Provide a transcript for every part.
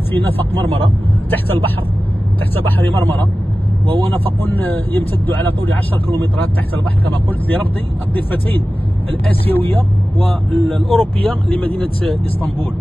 في نفق مرمرة تحت البحر تحت بحر مرمرة وهو نفق يمتد على طول 10 كيلومترات تحت البحر كما قلت لربط الضفتين الآسيوية والأوروبية لمدينة إسطنبول.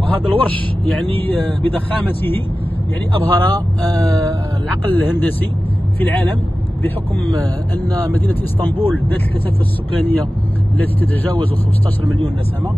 وهذا الورش يعني بضخامته يعني أبهر آه، العقل الهندسي في العالم بحكم أن مدينة إسطنبول ذات الكثافة السكانية التي تتجاوز 15 مليون نسمة.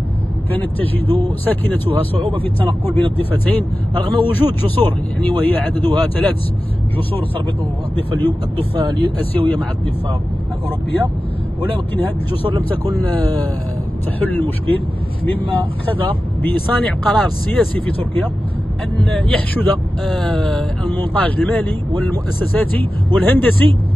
كانت تجد ساكنتها صعوبة في التنقل بين الضفتين رغم وجود جسور يعني وهي عددها ثلاث جسور تربط الضفة الضفة الآسيوية مع الضفة الأوروبية. ولكن هذه الجسور لم تكن آه، تحل المشكل مما اقتضى بصانع قرار سياسي في تركيا أن يحشد آه، المونتاج المالي والمؤسساتي والهندسي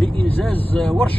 بإنجاز ورش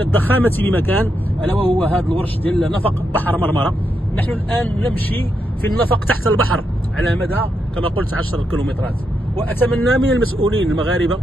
من الضخامة بمكان ألا وهو هذا الورش ديال نفق بحر مرمرة. نحن الآن نمشي في النفق تحت البحر على مدى كما قلت 10 كيلومترات. وأتمنى من المسؤولين المغاربة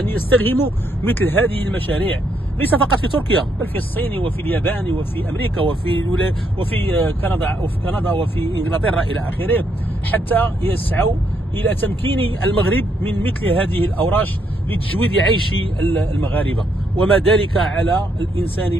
أن يستلهموا مثل هذه المشاريع. ليس فقط في تركيا بل في الصين وفي اليابان وفي أمريكا وفي وفي كندا وفي كندا وفي إنجلترا إلى آخره حتى يسعوا إلى تمكين المغرب من مثل هذه الأوراش لتجويد عيش المغاربة. وما ذلك على الإنسان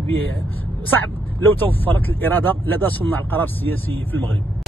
صعب لو توفرت الإرادة لدى صناع القرار السياسي في المغرب.